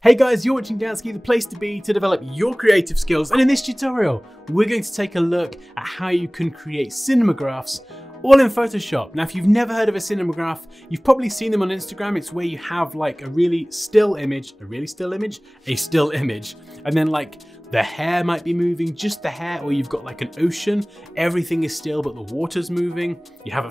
Hey guys, you're watching Dansky, the place to be to develop your creative skills. And in this tutorial, we're going to take a look at how you can create cinemagraphs all in Photoshop. Now, if you've never heard of a cinemagraph, you've probably seen them on Instagram. It's where you have like a really still image, a really still image, a still image, and then like the hair might be moving, just the hair, or you've got like an ocean, everything is still, but the water's moving. You have a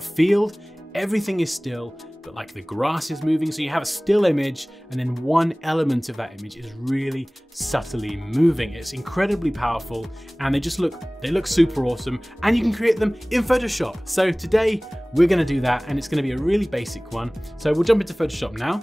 field, everything is still, but like the grass is moving. So you have a still image and then one element of that image is really subtly moving. It's incredibly powerful and they just look, they look super awesome and you can create them in Photoshop. So today we're gonna do that and it's gonna be a really basic one. So we'll jump into Photoshop now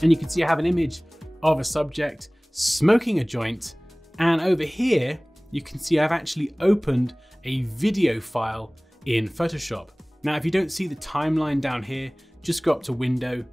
and you can see I have an image of a subject smoking a joint and over here you can see I've actually opened a video file in Photoshop. Now, if you don't see the timeline down here, just go up to window,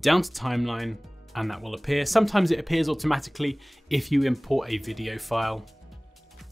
down to timeline, and that will appear. Sometimes it appears automatically if you import a video file.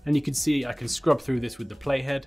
And you can see I can scrub through this with the playhead,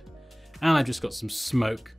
and I've just got some smoke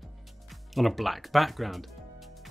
on a black background.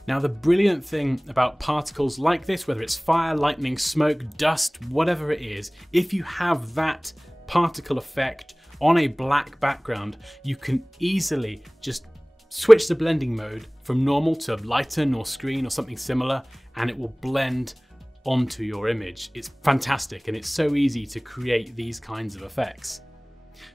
Now the brilliant thing about particles like this, whether it's fire, lightning, smoke, dust, whatever it is, if you have that particle effect on a black background, you can easily just switch the blending mode from normal to lighten or screen or something similar, and it will blend onto your image. It's fantastic and it's so easy to create these kinds of effects.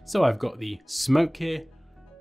So I've got the smoke here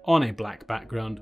on a black background.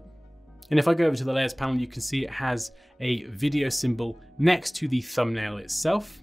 And if I go over to the layers panel, you can see it has a video symbol next to the thumbnail itself.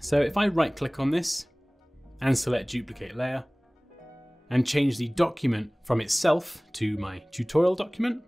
So if I right click on this and select duplicate layer, and change the document from itself to my tutorial document.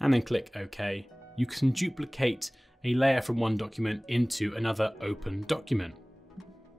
And then click OK. You can duplicate a layer from one document into another open document.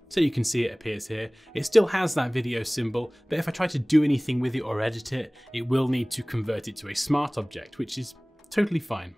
So you can see it appears here. It still has that video symbol, but if I try to do anything with it or edit it, it will need to convert it to a smart object, which is totally fine.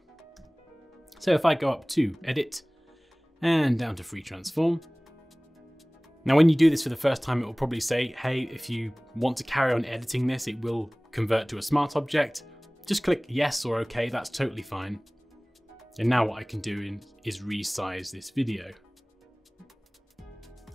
So if I go up to edit and down to free transform, now, when you do this for the first time, it will probably say, hey, if you want to carry on editing this, it will convert to a smart object. Just click yes or okay, that's totally fine. And now what I can do is resize this video.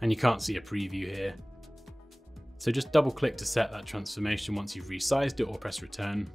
And you can't see a preview here. So just double click to set that transformation once you've resized it or press return.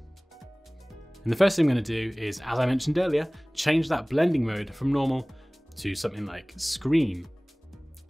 And the first thing I'm gonna do is, as I mentioned earlier, change that blending mode from normal to something like screen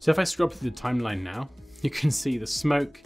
so if I scrub through the timeline now, you can see the smoke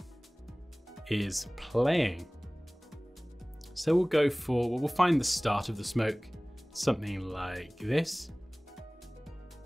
is playing. So we'll go for, well, find the start of the smoke, something like this.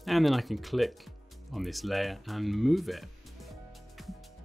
And then I can click on this layer and move it.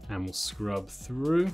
And we'll scrub through.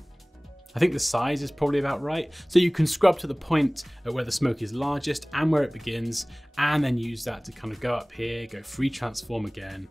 I think the size is probably about right. So you can scrub to the point at where the smoke is largest and where it begins, and then use that to kind of go up here, go free transform again,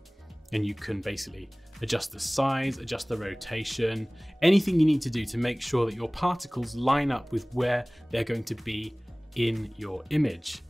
and you can basically adjust the size, adjust the rotation, anything you need to do to make sure that your particles line up with where they're going to be in your image.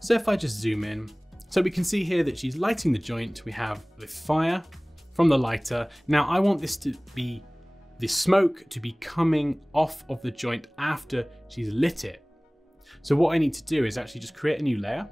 So if I just zoom in, so we can see here that she's lighting the joint. We have the fire from the lighter. Now I want this to be the smoke to be coming off of the joint after she's lit it. So what I need to do is actually just create a new layer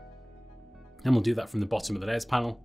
and we'll do that from the bottom of the layers panel.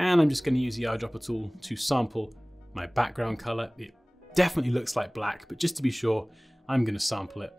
And I'm just going to use the eyedropper tool to sample my background color. It definitely looks like black, but just to be sure, I'm going to sample it.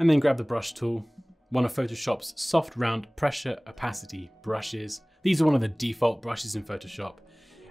And then grab the brush tool, one of Photoshop's soft round pressure opacity brushes. These are one of the default brushes in Photoshop.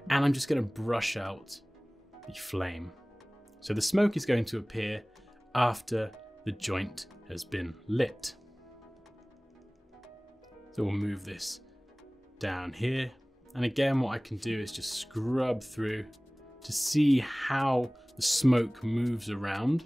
And I'm just going to brush out the flame. So the smoke is going to appear after the joint has been lit. So we'll move this down here and again, what I can do is just scrub through to see how the smoke moves around.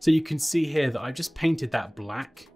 So you can see here that I've just painted that black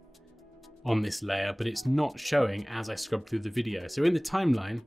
on this layer, but it's not showing as I scrub through the video. So in the timeline,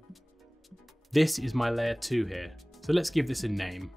this is my layer two here. So let's give this a name.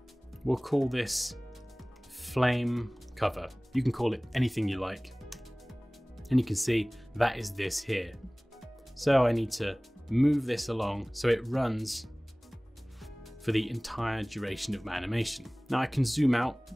We'll call this flame cover. You can call it anything you like. And you can see that is this here. So I need to move this along so it runs for the entire duration of my animation. Now I can zoom out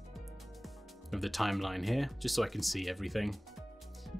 of the timeline here just so I can see everything.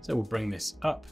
So we'll bring this up.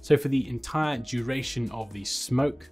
So for the entire duration of the smoke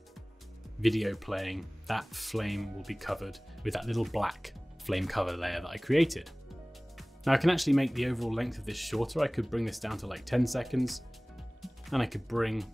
video playing, that flame will be covered with that little black flame cover layer that I created. Now I can actually make the overall length of this shorter. I could bring this down to like 10 seconds and I could bring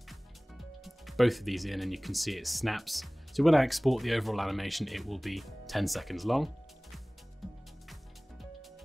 both of these in and you can see it snaps. So when I export the overall animation, it will be 10 seconds long.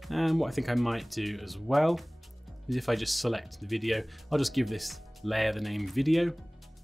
And what I think I might do as well is if I just select the video, I'll just give this layer the name video,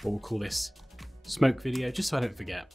or we'll call this smoke video, just so I don't forget.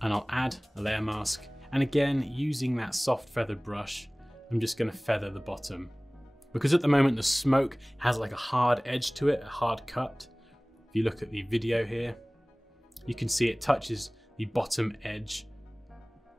And I'll add a layer mask. And again, using that soft feather brush, I'm just gonna feather the bottom. Because at the moment the smoke has like a hard edge to it, a hard cut. If you look at the video here, you can see it touches the bottom edge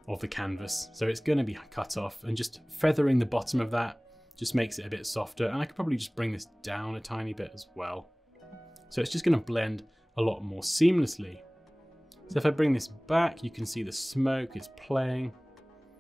of the canvas. So it's gonna be cut off and just feathering the bottom of that just makes it a bit softer. And I could probably just bring this down a tiny bit as well. So it's just gonna blend a lot more seamlessly. So if I bring this back, you can see the smoke is playing.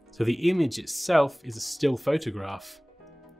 So the image itself is a still photograph,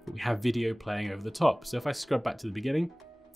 but we have video playing over the top. So if I scrub back to the beginning,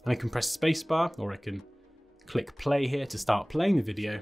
and I can press spacebar, or I can click play here to start playing the video.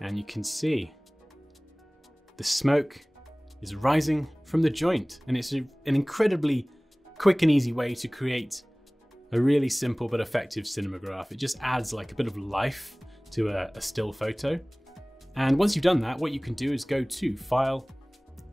And you can see the smoke is rising from the joint. And it's an incredibly quick and easy way to create a really simple but effective cinemagraph. It just adds like a bit of life to a, a still photo. And once you've done that, what you can do is go to File,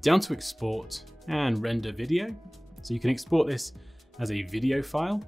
down to Export, and Render Video. So you can export this as a video file.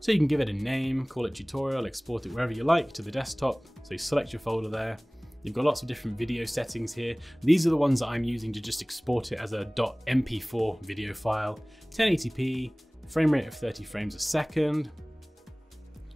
So you can give it a name, call it tutorial, export it wherever you like to the desktop. So you select your folder there. You've got lots of different video settings here. These are the ones that I'm using to just export it as a .mp4 video file, 1080p, frame rate of 30 frames a second,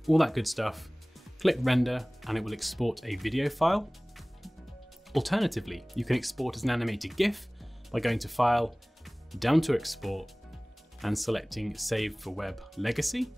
all that good stuff. Click render and it will export a video file. Alternatively, you can export as an animated GIF by going to File, down to Export, and selecting Save for Web Legacy.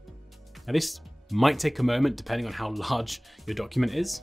Now this might take a moment depending on how large your document is.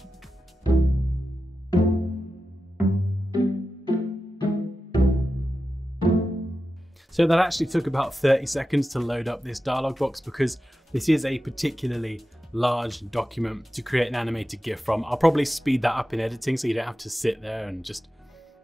So that actually took about 30 seconds to load up this dialog box because this is a particularly large document to create an animated GIF from. I'll probably speed that up in editing so you don't have to sit there and just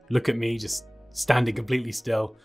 look at me just standing completely still.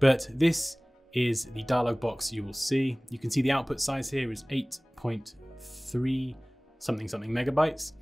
But this is the dialog box you will see. You can see the output size here is 8.3 something something megabytes.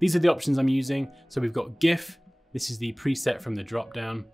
These are the options I'm using. So we've got GIF. This is the preset from the dropdown.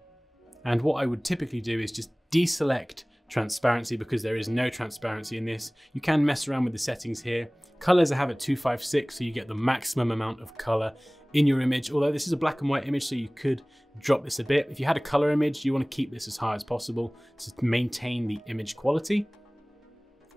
And what I would typically do is just deselect transparency because there is no transparency in this. You can mess around with the settings here. Colors I have at 256 so you get the maximum amount of color in your image. Although this is a black and white image so you could drop this a bit. If you had a color image, you want to keep this as high as possible to maintain the image quality.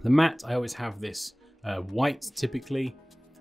The matte, I always have this uh, white typically.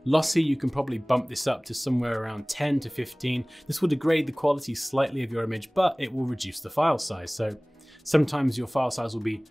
Lossy, you can probably bump this up to somewhere around 10 to 15. This will degrade the quality slightly of your image, but it will reduce the file size. So Sometimes your file size will be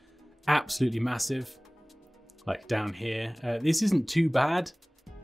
absolutely massive, like down here. Uh, this isn't too bad.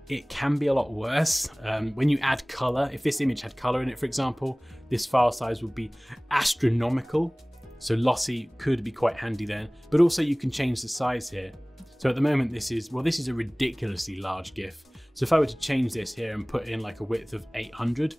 It can be a lot worse. Um, when you add color, if this image had color in it, for example, this file size would be astronomical. So lossy could be quite handy then, but also you can change the size here. So at the moment, this is, well, this is a ridiculously large GIF. So if I were to change this here and put in like a width of 800,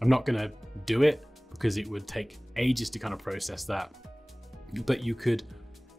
I'm not gonna do it because it would take ages to kind of process that but you could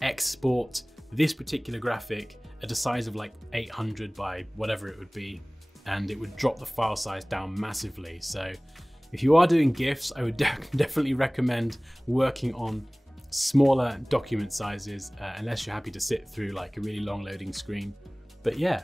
export this particular graphic at a size of like 800 by whatever it would be, and it would drop the file size down massively. So if you are doing GIFs, I would de definitely recommend working on smaller document sizes, uh, unless you're happy to sit through like a really long loading screen. But yeah,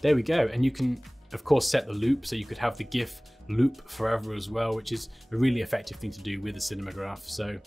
there we go. And you can of course set the loop, so you could have the GIF loop forever as well, which is a really effective thing to do with a cinemagraph. So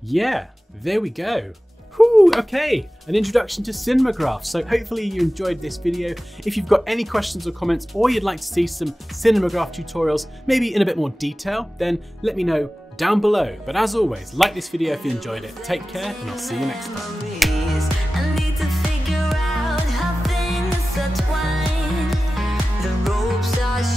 yeah, there we go. Whew, okay, an introduction to Cinemagraph. So hopefully you enjoyed this video. If you've got any questions or comments or you'd like to see some Cinemagraph tutorials, maybe in a bit more detail, then let me know down below. But as always, like this video if you enjoyed it. Take care and I'll see you next time.